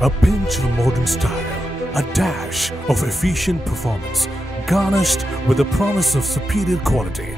A pinch of modern style, a dash of efficient performance, garnished with the promise of superior quality.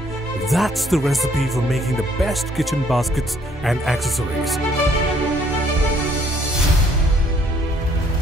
That's the recipe for making the best kitchen baskets and accessories.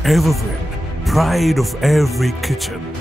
Everwin, pride of every kitchen.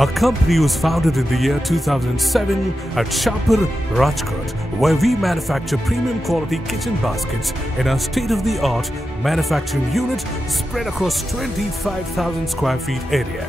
Our company was founded in the year 2007 at Shapar, Rajkot, where we manufacture premium quality kitchen baskets in our state-of-the-art manufacturing unit spread across 25,000 square feet area.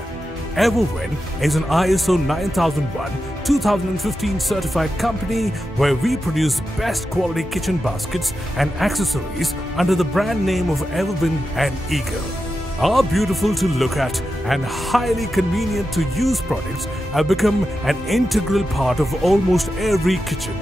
Everwin is an ISO 9001-2015 certified company where we produce best quality kitchen baskets and accessories under the brand name of Everwin and Eagle. Our beautiful to look at and highly convenient to use products have become an integral part of almost every kitchen.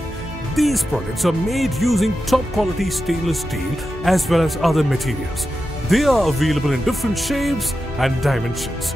These products are made using top quality stainless steel as well as other materials. They are available in different shapes and dimensions.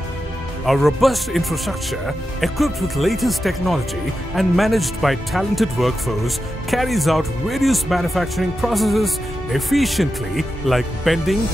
Our robust infrastructure, equipped with latest technology and managed by talented workforce, carries out various manufacturing processes efficiently like bending,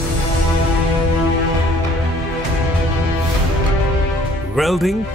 welding,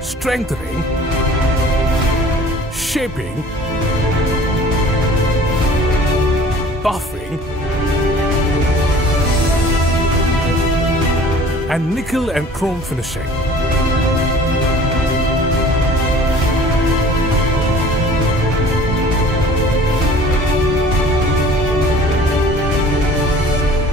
strengthening, shaping, buffing, and nickel and chrome finishing.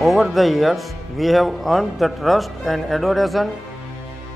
Over the years, we have earned the trust and adoration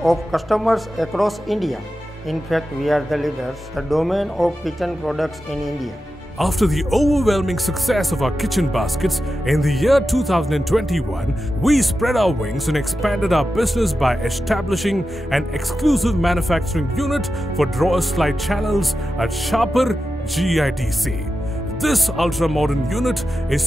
of customers across India. In fact, we are the leaders, the domain of kitchen products in India. After the overwhelming success of our kitchen baskets in the year 2021, we spread our wings and expanded our business by establishing an exclusive manufacturing unit for drawer slide channels at Shapar GIDC. This ultra-modern unit is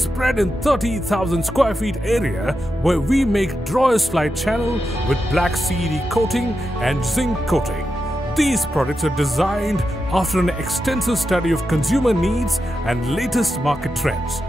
spread in 30,000 square feet area where we make drawer slide channel with black CED coating and zinc coating. These products are designed after an extensive study of consumer needs and latest market trends.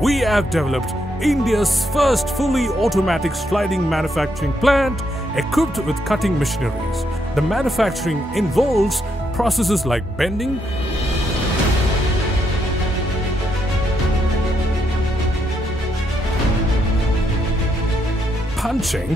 We have developed India's first fully automatic sliding manufacturing plant equipped with cutting machineries. The manufacturing involves processes like bending, punching,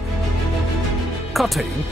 cutting,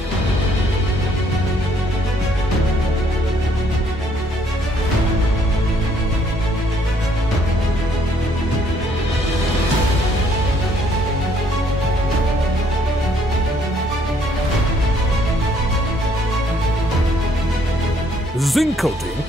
zinc coating,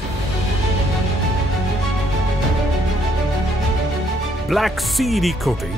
black CED coating,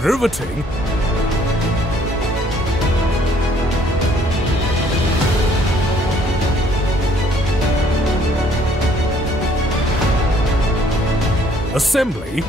riveting, assembly,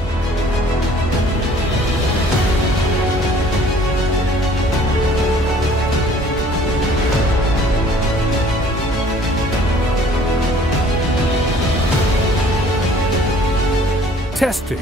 testing,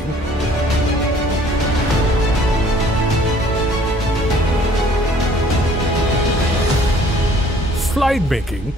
slide making,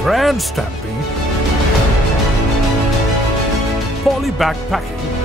brand stamping, poly bag packing,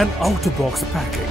and outer box packing.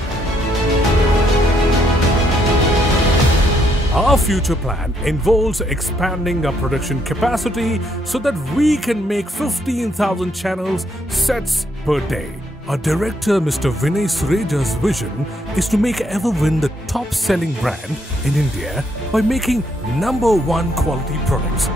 Our future plan involves expanding our production capacity so that we can make 15,000 channels sets per day. Our director, Mr. Vinay Sureja's vision is to make Everwin the top selling brand in India by making number one quality products.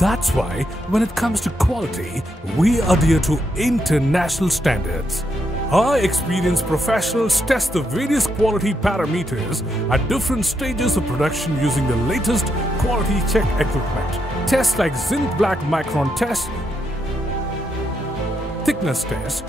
That's why, when it comes to quality, we adhere to international standards. Our experienced professionals test the various quality parameters at different stages of production using the latest quality check equipment. Tests like zinc black micron test, thickness test,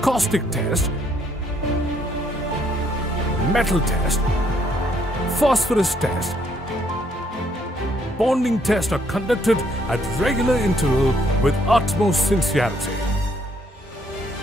caustic test, metal test, phosphorus test, bonding tests are conducted at regular interval with utmost sincerity.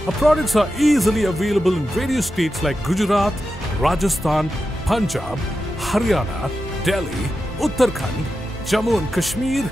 Our products are easily available in various states like Gujarat, Rajasthan, Punjab, Haryana, Delhi, Uttarakhand, Jammu and Kashmir,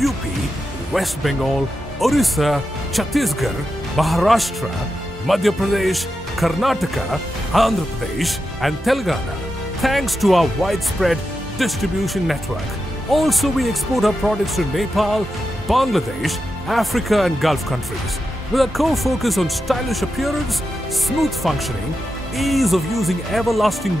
UP, West Bengal, Orissa, Chhattisgarh, Maharashtra, Madhya Pradesh, Karnataka, Andhra Pradesh, and Telangana, thanks to our widespread distribution network. Also, we export our products to Nepal, Bangladesh, Africa, and Gulf countries. With a core focus on stylish appearance, smooth functioning, ease of using everlasting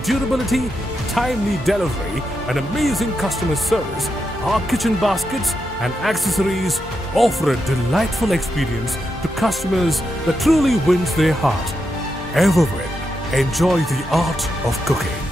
durability, timely delivery, and amazing customer service, our kitchen baskets and accessories offer a delightful experience to customers that truly wins their heart. Everwin, enjoy the art of cooking.